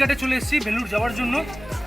ঘাটে চলে এসেছি বেলুর যাওয়ার জন্য।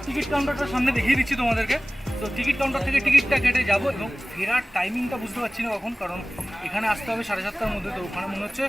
টিকিট কাউন্টারটা সামনে দেখিয়ে দিচ্ছি তোমাদেরকে। তো টিকিট কাউন্টার থেকে টিকিটটা কেটে যাব এবং ফেরার টাইমিংটা বুঝতে পারছি না কখন, কারণ এখানে আসতে হবে সাড়ে সাতটার মধ্যে, তো ওখানে মনে হচ্ছে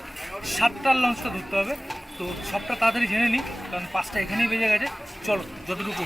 সাতটার লঞ্চটা ধরতে হবে। তো সবটা তাড়াতাড়ি জেনে নিই, কারণ পাঁচটা এখানেই বেজে গেছে। চলো, যতটুকু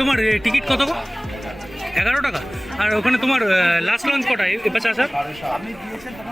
তোমার টিকিট কত এগারো টাকা? আর ওখানে তোমার লাস্ট লঞ্চ কটায় এ পাশে আসার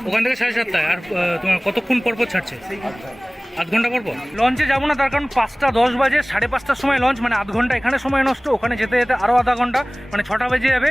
ওখান থেকে সাড়ে সাতটায়। আর তোমার কতক্ষণ পর পর ছাড়ছে? আধ ঘণ্টা পর পর? লঞ্চে যাব না তার কারণ পাঁচটা দশ বাজে সাড়ে পাঁচটার সময় লঞ্চ মানে আধ ঘণ্টা এখানে সময় নষ্ট ওখানে যেতে যেতে আরও আধা ঘণ্টা মানে ছটা বেজে যাবে।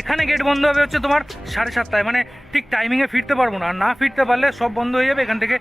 এখানে গেট বন্ধ হবে হচ্ছে তোমার সাড়ে সাতটায় মানে ঠিক টাইমিংয়ে ফিরতে পারব না। আর না ফিরতে পারলে সব বন্ধ হয়ে যাবে এখান থেকে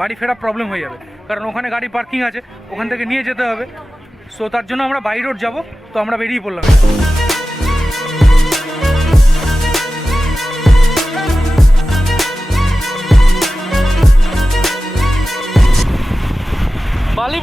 বাড়ি ফেরা প্রবলেম হয়ে যাবে। কারণ ওখানে গাড়ি পার্কিং আছে ওখান থেকে নিয়ে যেতে হবে। সো তার জন্য আমরা বাই রোড যাব তো আমরা বেরিয়ে পড়লাম।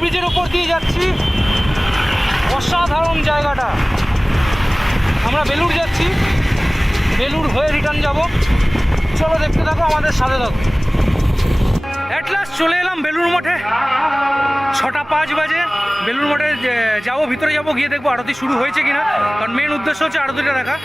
ব্রিজের উপর দিয়ে যাচ্ছি। অসাধারণ জায়গাটা। আমরা বেলুর যাচ্ছি। বেলুর হয়ে রিটার্ন যাব। চলো দেখতে থাকো আমাদের সাথে থাকো। অ্যাট লাস্ট চলে এলাম বেলুর মঠে। ছটা পাঁচ বাজে। বেলুর মঠে যাব, ভিতরে যাব, গিয়ে দেখব আরতি শুরু হয়েছে কিনা। কারণ মেন উদ্দেশ্য হচ্ছে আরতিটা দেখা।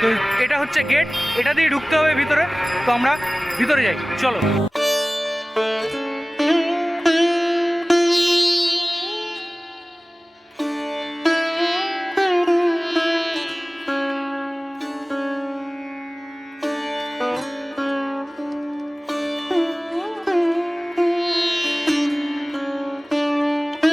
তো এটা হচ্ছে গেট এটা দিয়ে ঢুকতে হবে ভিতরে। তো আমরা ভিতরে যাই। চলো।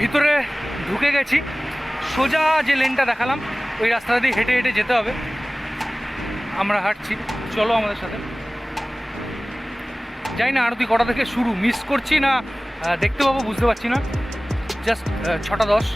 ভিতরে ঢুকে গেছি। সোজা যে লেনটা দেখালাম, ওই রাস্তা দিয়ে হেঁটে হেঁটে যেতে হবে। আমরা হাঁটছি। চলো আমাদের সাথে। যাই না আরতি কটা থেকে শুরু। মিস করছি না দেখতে পাবো, বুঝতে পারছি না। জাস্ট ছটা দশ।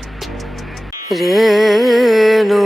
রেণু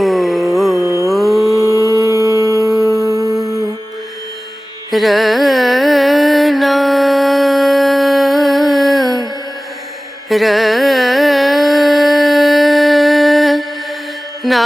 রনা রনা না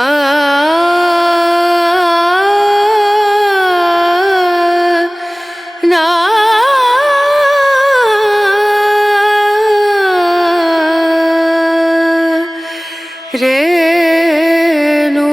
রেণু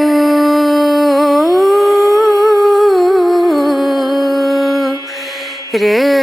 রে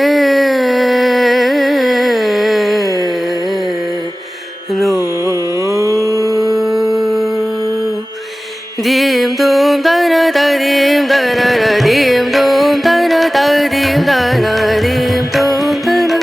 dim dum da na da dim da na na dim dum da na da dim da na dim dum da na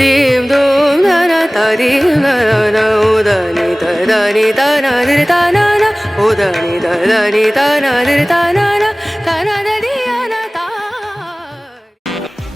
dim dum da na da dim da na na o da ni da da ni da na di da na na o da ni da da ni da na di da na na da na da di na da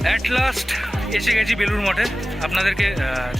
at last এসে গেছি বেলুর মঠে আপনাদেরকে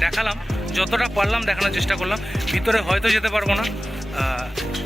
দেখালাম যতটা পারলাম দেখানোর চেষ্টা করলাম ভিতরে হয়তো যেতে পারব না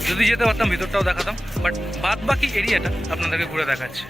যদি যেতে পারতাম ভিতরটাও দেখাতাম বাট বাদ বাকি এরিয়াটা আপনাদেরকে ঘুরে দেখাচ্ছি।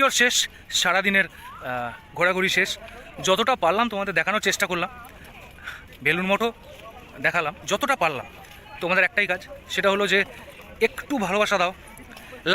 ভিডিওর শেষ, সারাদিনের ঘোরাঘুরি শেষ, যতটা পারলাম তোমাদের দেখানোর চেষ্টা করলাম। বেলুন মঠও দেখালাম, যতটা পারলাম। তোমাদের একটাই কাজ, সেটা হলো যে একটু ভালোবাসা দাও।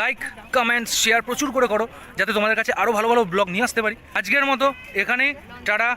লাইক কমেন্টস শেয়ার প্রচুর করে করো, যাতে তোমাদের কাছে আরও ভালো ভালো ব্লগ নিয়ে আসতে পারি। আজকের মতো এখানেই টাটা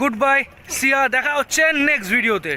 গুড বাই সিয়া দেখা হচ্ছে নেক্সট ভিডিওতে